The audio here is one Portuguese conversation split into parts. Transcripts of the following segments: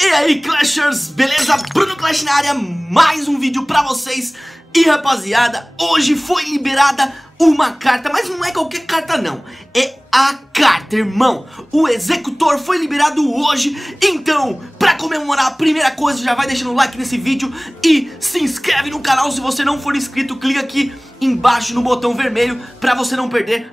E aí, Clashers, beleza? Bruno Clash na área, mais um vídeo pra vocês. E rapaziada, hoje foi liberada uma carta, mas não é qualquer carta não É a carta, irmão O Executor foi liberado hoje Então, pra comemorar, a primeira coisa, já vai deixando o like nesse vídeo E se inscreve no canal se você não for inscrito Clica aqui embaixo no botão vermelho para você não perder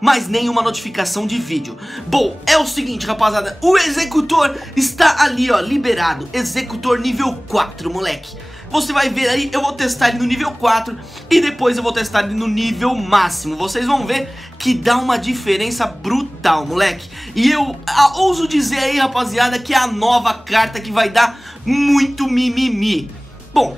mais nenhuma notificação de vídeo. Bom, é o seguinte, rapaziada, o executor está ali, ó, liberado. Executor nível 4, moleque. Você vai ver aí, eu vou testar ele no nível 4 e depois eu vou testar ele no nível máximo. Vocês vão ver que dá uma diferença brutal, moleque. E eu a, ouso dizer aí, rapaziada, que é a nova carta que vai dar muito mimimi. Bom,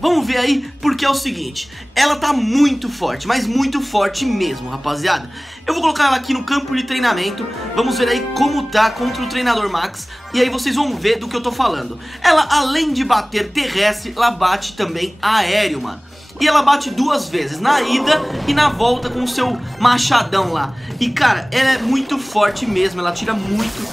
vamos ver aí, porque é o seguinte Ela tá muito forte, mas muito forte mesmo, rapaziada. Eu vou colocar ela aqui no campo de treinamento Vamos ver aí como tá contra o treinador Max E aí vocês vão ver do que eu tô falando. Ela, além de bater terrestre, ela bate também aéreo, mano. E ela bate duas vezes, na ida e na volta com o seu machadão lá. E cara, ela é muito forte mesmo, ela tira muito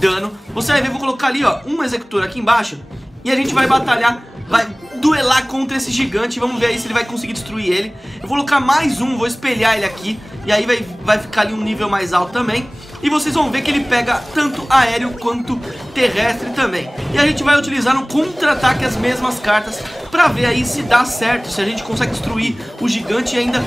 dano. Você vai ver, vou colocar ali ó, um executor aqui embaixo E a gente vai batalhar, vai duelar contra esse gigante. Vamos ver aí se ele vai conseguir destruir ele. Eu vou colocar mais um, vou espelhar ele aqui. E aí vai, vai ficar ali um nível mais alto também. E vocês vão ver que ele pega tanto aéreo quanto terrestre também. E a gente vai utilizar no contra-ataque as mesmas cartas pra ver aí se dá certo, se a gente consegue destruir o gigante e ainda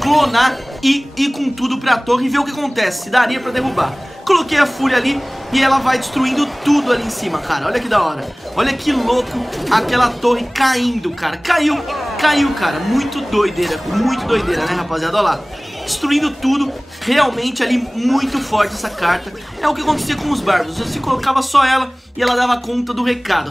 clonar e ir com tudo pra torre e ver o que acontece, se daria pra derrubar. Coloquei a fúria ali e ela vai destruindo tudo ali em cima, cara. Olha que da hora. Olha que louco aquela torre caindo, cara. Caiu, caiu, cara. Muito doideira, muito doideira, né, rapaziada? Olha lá. Destruindo tudo, realmente ali muito forte essa carta É o que acontecia com os bárbaros, você colocava só ela e ela dava conta do recado,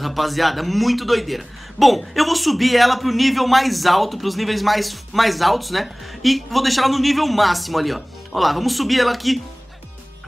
rapaziada Muito doideira Bom, eu vou subir ela pro nível mais alto, pros níveis mais, mais altos, né? E vou deixar ela no nível máximo ali, ó Olha lá, vamos subir ela aqui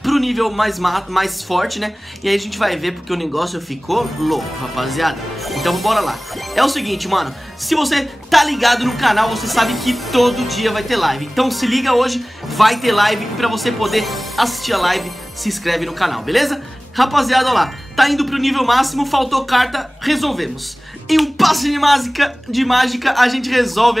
pro nível mais, mais forte, né? E aí a gente vai ver porque o negócio ficou louco, rapaziada. Então bora lá. É o seguinte, mano, se você tá ligado no canal, você sabe que todo dia vai ter live. Então se liga hoje, vai ter live e pra você poder assistir a live, se inscreve no canal, beleza? Rapaziada, olha lá, tá indo pro nível máximo, faltou carta, resolvemos. Em um passe de mágica, de mágica a gente resolve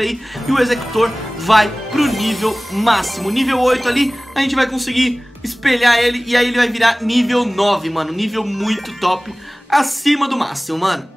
aí e o executor vai pro nível máximo. Nível 8 ali, a gente vai conseguir espelhar ele e aí ele vai virar nível 9, mano. Nível muito top, acima do máximo, mano.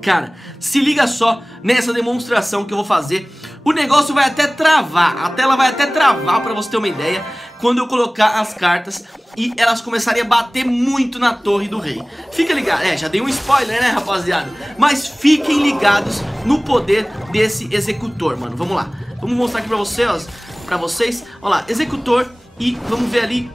Cara, se liga só nessa demonstração que eu vou fazer. O negócio vai até travar, a tela vai até travar pra você ter uma ideia quando eu colocar as cartas e elas começarem a bater muito na torre do rei. Fica ligado, é, já dei um spoiler, né, rapaziada? Mas fiquem ligados no poder desse executor, mano. Vamos lá, vamos mostrar aqui pra vocês, pra vocês. Olha lá, executor e vamos ver ali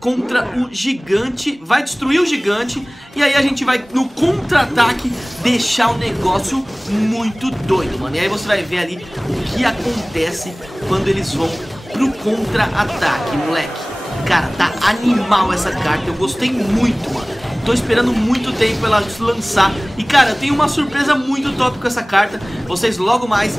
contra o gigante. Vai destruir o gigante. E aí a gente vai no contra-ataque Deixar o negócio muito doido, mano. E aí você vai ver ali o que acontece Quando eles vão pro contra-ataque, moleque. Cara, tá animal essa carta. Eu gostei muito, mano. Tô esperando muito tempo ela lançar. E cara, eu tenho uma surpresa muito top com essa carta. Vocês logo mais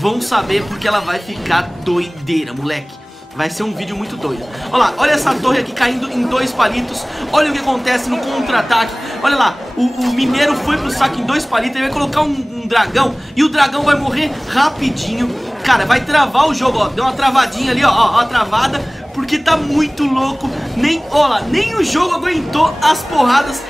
vão saber Porque ela vai ficar doideira, moleque Vai ser um vídeo muito doido. Olha lá, olha essa torre aqui caindo em dois palitos. Olha o que acontece no contra-ataque. Olha lá, o, o, mineiro foi pro saco em dois palitos Ele vai colocar um, um, dragão E o dragão vai morrer rapidinho. Cara, vai travar o jogo, ó. Deu uma travadinha ali, ó, ó, ó travada Porque tá muito louco. Nem, olha nem o jogo aguentou as porradas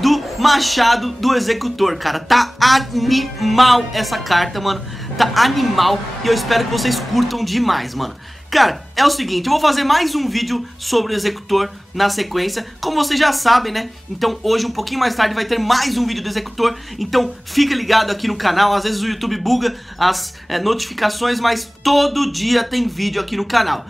do machado do executor, cara. Tá animal essa carta, mano. Tá animal E eu espero que vocês curtam demais, mano. Cara, é o seguinte, eu vou fazer mais um vídeo sobre o executor na sequência, como vocês já sabem, né? Então hoje, um pouquinho mais tarde, vai ter mais um vídeo do executor, então fica ligado aqui no canal, às vezes o YouTube buga as é, notificações, mas todo dia tem vídeo aqui no canal.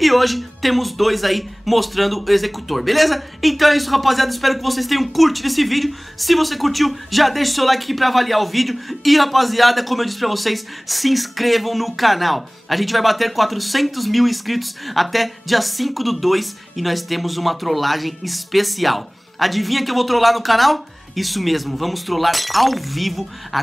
E hoje temos dois aí mostrando o executor, beleza? Então é isso, rapaziada, espero que vocês tenham curtido esse vídeo, se você curtiu, já deixa o seu like aqui pra avaliar o vídeo, e rapaziada, como eu disse pra vocês, se inscrevam no canal. A gente vai bater 400 mil inscritos até dia 5 do 2 e nós temos uma trollagem especial. Adivinha que eu vou trollar no canal? Isso mesmo, vamos trollar ao vivo a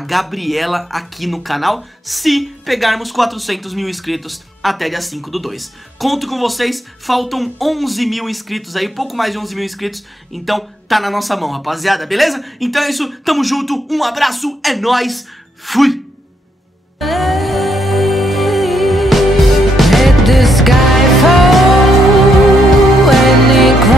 Gabriela aqui no canal se pegarmos 400 mil inscritos até dia 5 do 2. Conto com vocês, faltam 11 mil inscritos aí, pouco mais de 11 mil inscritos, então tá na nossa mão, rapaziada, beleza? Então é isso, tamo junto, um abraço, é nóis, fui!